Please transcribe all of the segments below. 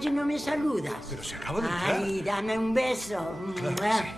y no me saludas. Pero se acaba de entrar. Ay, dame un beso. Claro sí.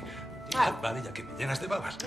Ya, vale, ya que me llenas de babas.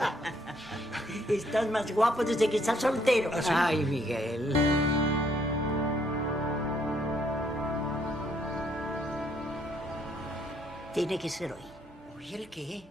Estás más guapo desde que estás soltero. ¿Ah, sí? Ay, Miguel. Tiene que ser hoy. ¿Hoy el qué?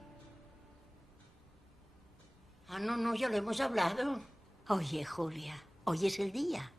Ah, no, no, ya lo hemos hablado. Oye, Julia, hoy es el día.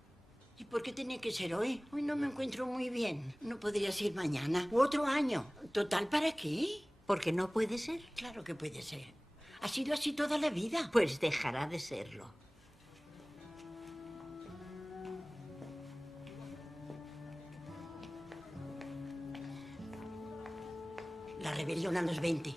¿Y por qué tiene que ser hoy? Hoy no me encuentro muy bien. No podría ser mañana u otro año. Total, ¿para qué? Porque no puede ser. Claro que puede ser. Ha sido así toda la vida. Pues dejará de serlo. La rebelión a los 20.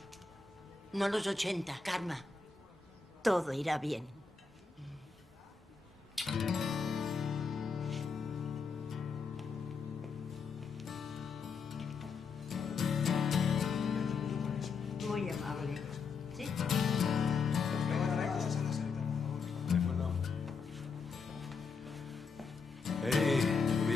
No a los 80, Karma. Todo irá bien.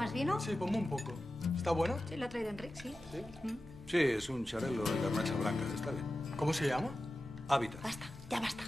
Más vino? Sí, ponme un poco. ¿Está bueno? Sí, lo ha traído Enrique, sí. Sí, es un charelo de garnacha blanca. Está bien. ¿Cómo se llama? Hábitat. Basta, ya basta.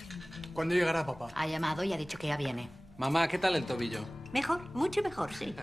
¿Cuándo llegará papá? Ha llamado y ha dicho que ya viene. Mamá, ¿qué tal el tobillo? Mejor, mucho mejor, sí.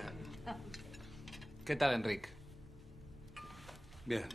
¿Qué tal, Enrique? Bien.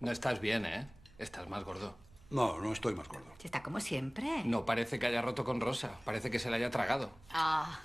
No estás bien, ¿eh? Estás más gordo. No, no estoy más gordo. Está como siempre. No parece que haya roto con Rosa. Parece que se la haya tragado. Ah.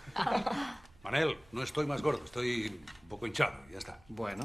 Manel, no estoy más gordo. Estoy un poco hinchado. Ya está. Bueno,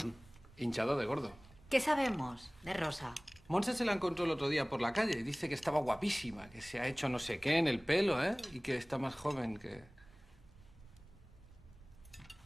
hinchado de gordo. ¿Qué sabemos de Rosa? Monse se la encontró el otro día por la calle y dice que estaba guapísima, que se ha hecho no sé qué en el pelo, ¿eh? Y que está más joven que...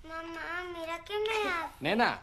Mamá, mira que me hace. Nena,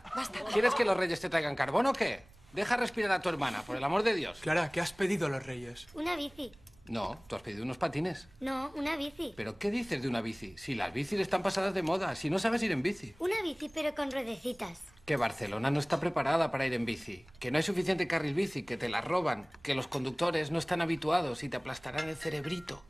¿quieres que los reyes te traigan carbón o qué? Deja respirar a tu hermana, por el amor de Dios. Clara, ¿qué has pedido a los reyes? Una bici. No, tú has pedido unos patines. No, una bici. ¿Pero qué dices de una bici? Si las bicis están pasadas de moda, si no sabes ir en bici. Una bici, pero con ruedecitas. Que Barcelona no está preparada para ir en bici, que no hay suficiente carril bici, que te la roban, que los conductores no están habituados y te aplastarán el cerebrito.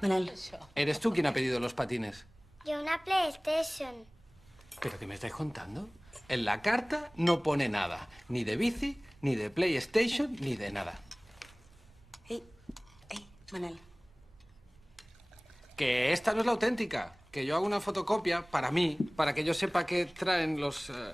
Manel. ¿Eres tú quien ha pedido los patines? Yo una PlayStation. ¿Pero qué me estáis contando? En la carta no pone nada, ni de bici, ni de PlayStation, ni de nada. Ey, ey, Manel. Que esta no es la auténtica, que yo hago una fotocopia para mí, para que yo sepa qué traen los... eh,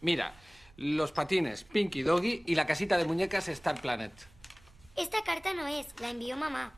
Mira, los patines Pinky Doggy y la casita de muñecas Star Planet. Esta carta no es, la envió mamá.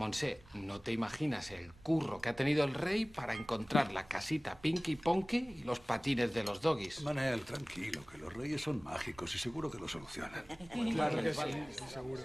Monse, no te imaginas el curro que ha tenido el rey para encontrar la casita Pinky Ponky y los patines de los doggies. Manel, tranquilo, que los reyes son mágicos y seguro que lo solucionan. Claro que sí, sí, seguro.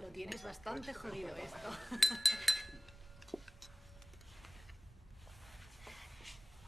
lo tienes bastante jodido esto.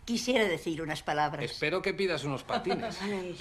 Quisiera decir unas palabras. Espero que pidas unos patines. Manel,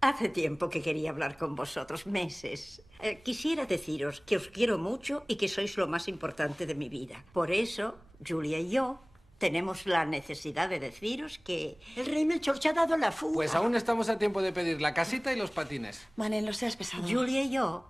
hace tiempo que quería hablar con vosotros, meses. Eh, quisiera deciros que os quiero mucho y que sois lo más importante de mi vida. Por eso, Julia y yo tenemos la necesidad de deciros que el rey Melchor se ha dado la fuga. Pues aún estamos a tiempo de pedir la casita y los patines. Manel, no seas pesado. Julia y yo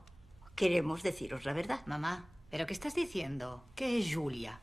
queremos deciros la verdad. Mamá, ¿pero qué estás diciendo? ¿Qué es Julia?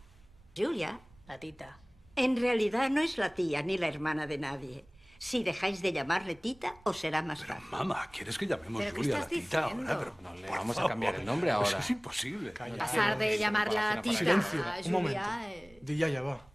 Julia, La tita. en realidad no es la tía ni la hermana de nadie. Si dejáis de llamarle tita, os será más fácil. Mamá, ¿quieres que llamemos ¿Pero qué Julia a la tita ahora? Pero, No le vamos a cambiar el nombre eso ahora. es imposible. Pasar de llamarla tita Silencio, a un momento. Julia... eh, Di ya, ya va.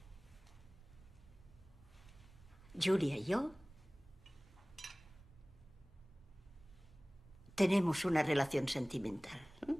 Julia y yo tenemos una relación sentimental. ¿eh?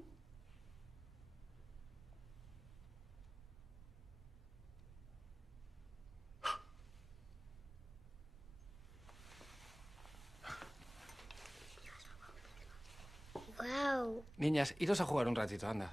Wow. Niñas, iros a jugar un ratito, anda.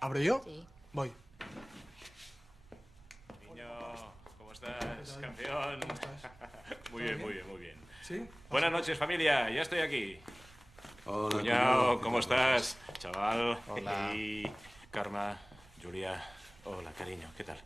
¿Abro yo? Sí. Voy. Niño, ¿cómo estás, campeón? Muy bien, muy bien, muy bien. ¿Sí? Buenas noches, familia. Ya estoy aquí. Hola, Cuñado, ¿qué ¿cómo estás? Chaval. Hola. Y Karma, Julia. Hola, cariño, ¿qué tal?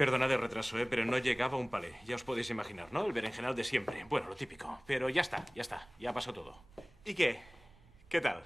Perdonad el retraso, ¿eh? pero no llegaba un palé. Ya os podéis imaginar, ¿no? El berenjenal de siempre. Bueno, lo típico. Pero ya está, ya está. Ya pasó todo. ¿Y qué? ¿Qué tal?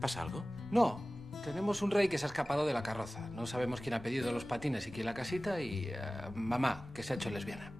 ¿Pasa algo? No, tenemos un rey que se ha escapado de la carroza. No sabemos quién ha pedido los patines y quién la casita y eh, mamá, que se ha hecho lesbiana.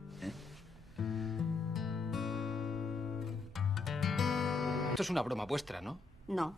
Esto es una broma vuestra, ¿no? No,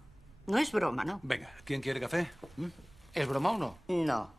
no es broma, ¿no? Venga, ¿quién quiere café? ¿Mm? ¿Es broma o no? No.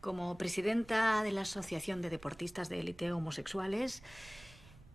Como presidenta de la Asociación de Deportistas de Élite Homosexuales,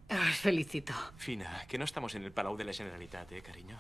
os felicito. Fina, que no estamos en el Palau de la Generalitat, ¿eh, cariño?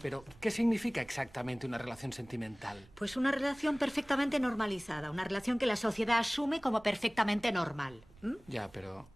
Pero, ¿qué significa exactamente una relación sentimental? Pues una relación perfectamente normalizada, una relación que la sociedad asume como perfectamente normal. Ya, pero...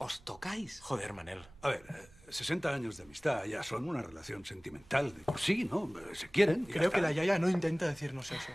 ¿Os tocáis? Joder, Manel. A ver, eh, 60 años de amistad ya son una relación sentimental de por sí, ¿no? Eh, Se quieren. Creo que la Yaya no intenta decirnos eso.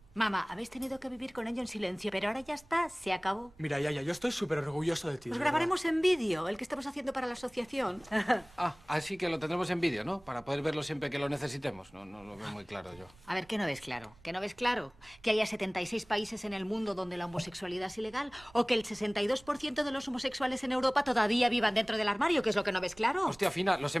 Mamá, habéis tenido que vivir con ello en silencio, pero ahora ya está, se acabó. Mira, Yaya, yo estoy súper orgulloso de ti. Os de grabaremos en vídeo, el que estamos haciendo para la asociación. Ah, así que lo tendremos en vídeo, ¿no? Para poder verlo siempre que lo necesitemos. No, no lo veo muy claro yo. A ver, ¿qué no ves claro? ¿Qué no ves claro? ¿Que haya 76 países en el mundo donde la homosexualidad es ilegal? ¿O que el 62% de los homosexuales en Europa todavía vivan dentro del armario? ¿Qué es lo que no ves claro? Hostia, Fina, los he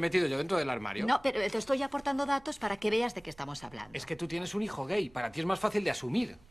metido yo dentro del armario. No, pero te estoy aportando datos para que veas de qué estamos hablando. Es que tú tienes un hijo gay. Para ti es más fácil de asumir.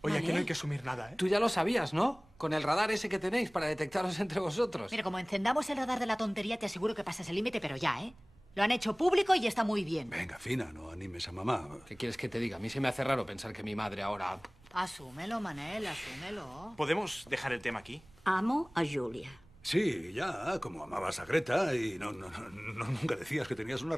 Oye, aquí no hay que asumir nada, ¿eh? Tú ya lo sabías, ¿no? Con el radar ese que tenéis para detectaros entre vosotros. Mira, como encendamos el radar de la tontería, te aseguro que pasas el límite, pero ya, ¿eh? Lo han hecho público y está muy bien. Venga, Fina, no animes a mamá. ¿Qué quieres que te diga? A mí se me hace raro pensar que mi madre ahora... Asúmelo, Manel, asúmelo. ¿Podemos dejar el tema aquí? Amo a Julia. Sí, ya, como amabas a Greta y no, no, no, nunca decías que tenías una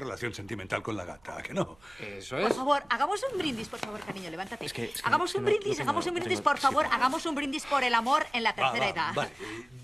relación sentimental con la gata, ¿a que no? Eso Por es. favor, hagamos un brindis, por favor, cariño, levántate. Es que- es que hagamos un brindis, tengo- hagamos un brindis, tengo por favor, hagamos un brindis por el amor en la Va, tercera va, edad. Vale,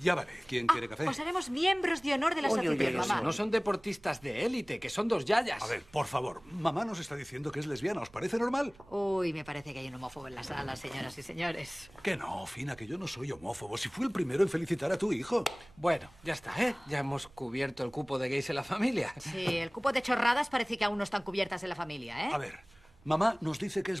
ya vale. ¿Quién Ah, quiere café? Pues haremos miembros de honor de la oye, mamá. No son deportistas de élite, que son dos yayas. A ver, por favor, mamá nos está diciendo que es lesbiana. ¿Os parece normal? Uy, me parece que hay un homófobo en la sala, señoras y señores. Que no, Fina, que yo no soy homófobo. Si fui el primero en felicitar a tu hijo. Bueno, ya está, ¿eh? Ya hemos cubierto el cupo de gays en la familia. Sí, el cupo de chorradas parece que aún no están cubiertas en la familia, ¿eh? A ver, mamá nos dice que es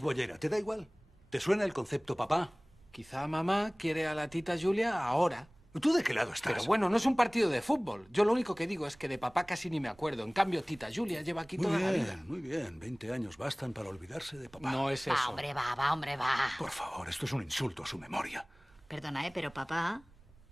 bollera. ¿Te da igual? ¿Te suena el concepto papá? Quizá mamá quiere a la tita Julia ahora. ¿Tú de qué lado estás? Pero bueno, no es un partido de fútbol. Yo lo único que digo es que de papá casi ni me acuerdo. En cambio, tita Julia lleva aquí Muy toda la vida. bien, muy bien. Veinte años bastan para olvidarse de papá. No es Va, eso. hombre, va, va, hombre, va. Por favor, esto es un insulto a su memoria. Perdona, ¿eh? Pero papá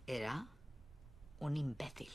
era un imbécil.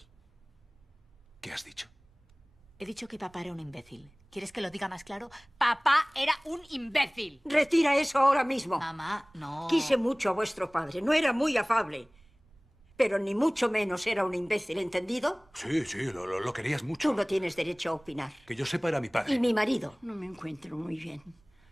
¿Qué has dicho? He dicho que papá era un imbécil. ¿Quieres que lo diga más claro? Papá era un imbécil. Retira eso ahora mismo. Mamá, no. Quise mucho a vuestro padre. No era muy afable. Pero ni mucho menos era un imbécil, ¿entendido? Sí, sí, lo, lo- lo querías Tú mucho. no tienes derecho a opinar. Que yo sepa era mi padre. Y mi marido. No me encuentro muy bien.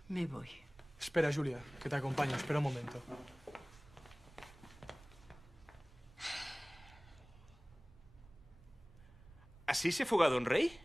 Me voy. Espera, Julia, que te acompaño. Espera un momento. ¿Así se fugado un rey?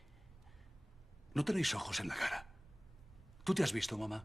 No tenéis ojos en la cara. ¿Tú te has visto, mamá?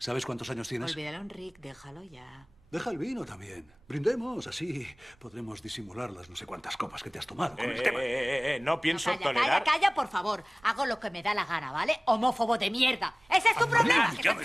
¿Sabes cuántos años tienes? Olvídalo, Enric, déjalo ya. Deja el vino también. Brindemos, así podremos disimular las no sé cuántas copas que te has tomado con Eh, el tema. eh, eh, eh, no pienso calla, tolerar... calla, calla, por favor. Hago lo que me da la gana, ¿vale? Homófobo de mierda. ¡Ese es tu problema! ya que me.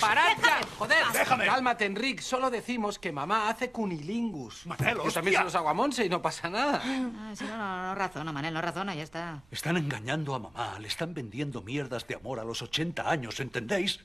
¡Joder! Déjame. Cálmate, Enric. Solo decimos que mamá hace cunilingus. Manel, Yo hostia. también se los hago a Monse y no pasa nada. Ah, sí, no, no, no razona, Manel, no razona, ya está. Están engañando a mamá, le están vendiendo mierdas de amor a los 80 años, ¿entendéis?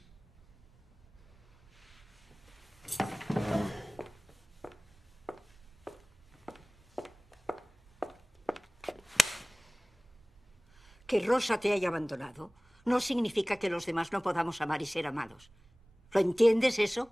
Que Rosa te haya abandonado no significa que los demás no podamos amar y ser amados. ¿Lo entiendes eso?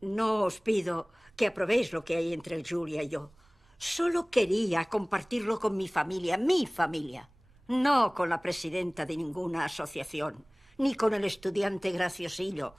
No os pido que aprobéis lo que hay entre el Julia y yo. Solo quería compartirlo con mi familia, mi familia. No con la presidenta de ninguna asociación, ni con el estudiante graciosillo,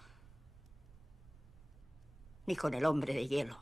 ni con el hombre de hielo.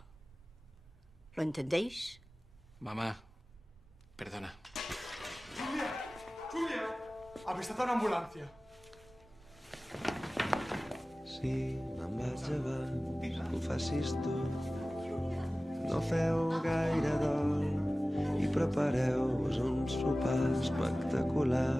¿Lo entendéis? Mamá, perdona. Avistat una ambulància. Sí, me'n vaig que ho facis tu. No feu gaire dol i prepareu-vos un sopar espectacular.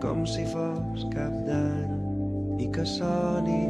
Com si fos cap d'any i que soni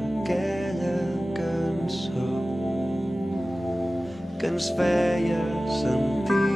aquella cançó que ens feia sentir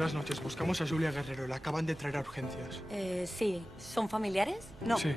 Buenas noches. Buscamos a Julia Guerrero. La acaban de traer a urgencias. Eh, sí. ¿Son familiares? No. Sí.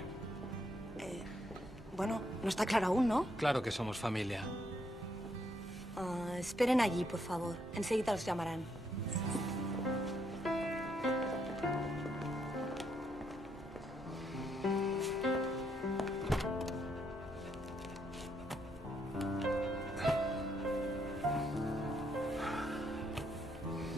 Bueno, no está claro aún, ¿no? Claro que somos familia. Ah, esperen allí, por favor. Enseguida los llamarán.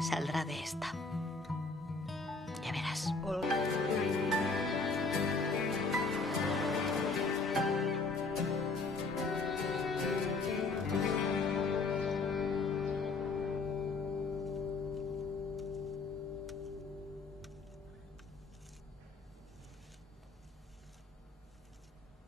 Saldrá de esta. Ya verás.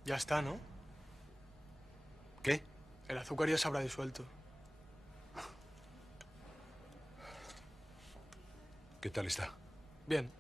Ya está, ¿no? ¿Qué? El azúcar ya se habrá disuelto. ¿Qué tal está? Bien.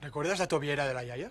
¿Recuerdas la tobiera de la Yaya?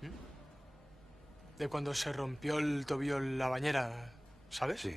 ¿Mm? De cuando se rompió el tobillo en la bañera, ¿sabes? Sí.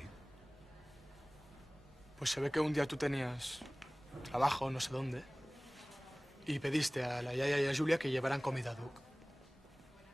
Pues se ve que un día tú tenías trabajo, no sé dónde, y pediste a la Yaya y a Julia que llevaran comida a Duke.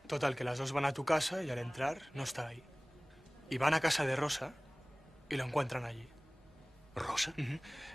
Total, que las dos van a tu casa y al entrar no está ahí. Y van a casa de Rosa y lo encuentran allí. ¿Rosa?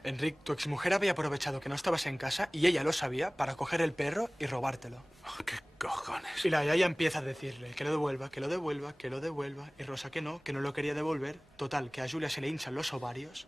Enric, tu exmujer había aprovechado que no estabas en casa y ella lo sabía para coger el perro y robártelo. ¿Qué cojones? Y la Yaya empieza a decirle que lo devuelva, que lo devuelva, que lo devuelva. Y Rosa que no, que no lo quería devolver. Total, que a Julia se le hinchan los ovarios.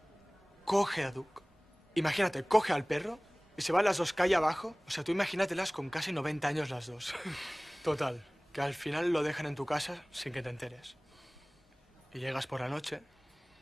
Coge a Duke. Imagínate, coge al perro y se van las dos calle abajo. O sea, tú imagínatelas con casi 90 años las dos. Total, que al final lo dejan en tu casa sin que te enteres. Y llegas por la noche,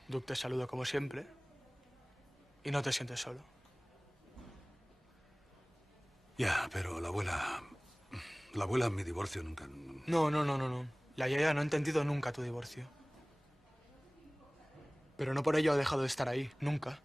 Duke te saluda como siempre y no te sientes solo. Ya, pero la abuela... La abuela en mi divorcio nunca... No, no, no, no, no. La Yaya no ha entendido nunca tu divorcio. Pero no por ello ha dejado de estar ahí, nunca.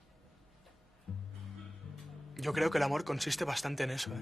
Yo creo que el amor consiste bastante en eso, ¿eh?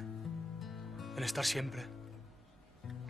En estar siempre.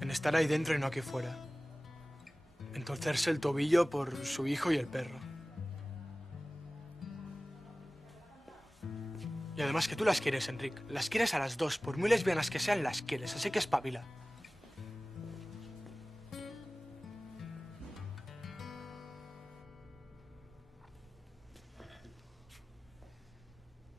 En estar ahí dentro y no aquí fuera. En torcerse el tobillo por su hijo y el perro. Y además que tú las quieres, Enric. Las quieres a las dos. Por muy lesbianas que sean, las quieres. Así que espabila.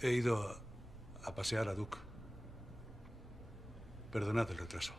He ido a, pasear a Duke. Perdonad el retraso.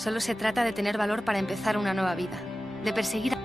Solo se trata de tener valor para empezar una nueva vida, de perseguir a...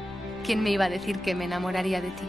¿Quién me iba a decir que me enamoraría de ti?